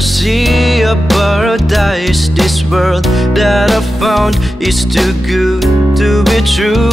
see a paradise. This world that I found is too good to be true.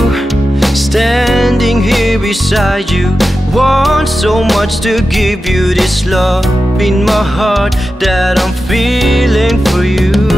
Standing here beside you, want so much to give you this love in my heart that I'm feeling for you.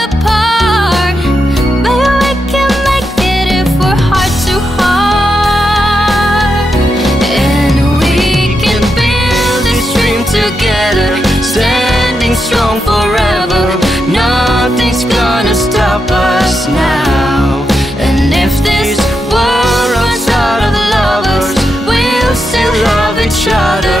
Strong forever, nothing's gonna stop us now. And if this world runs out of lovers, we'll still love each other.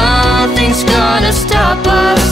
Nothing's gonna stop us.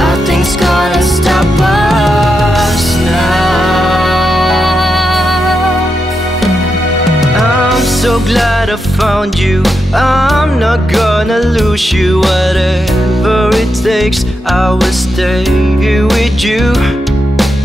Nothing's gonna stop us now. I'm so glad I found you. I'm gonna lose you. Whatever it takes, I will stay here with you.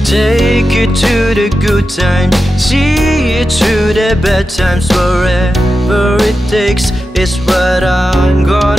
Take you to the good times, see you through the bad times. Wherever it takes is what I'm gonna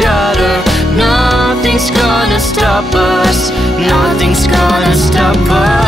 other. Nothing's gonna stop us. Nothing's gonna stop us.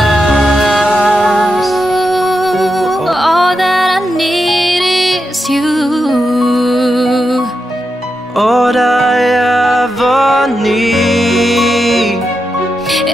All that I need is you. All I ever need.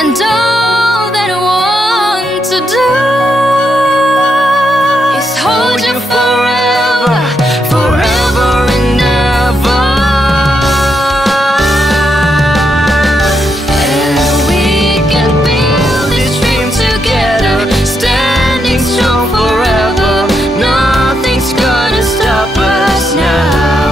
And all that I want to do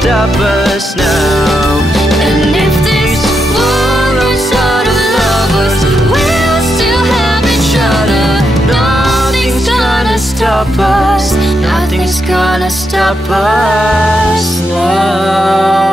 stop us now. And if this war runs out of lovers, we'll still have each other. Nothing's gonna stop us. Nothing's gonna stop us now.